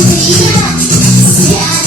Україна, свят.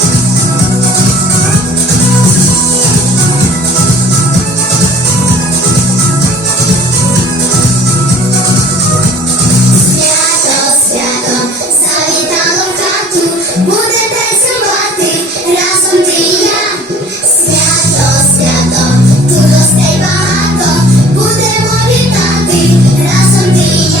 ти разом ти.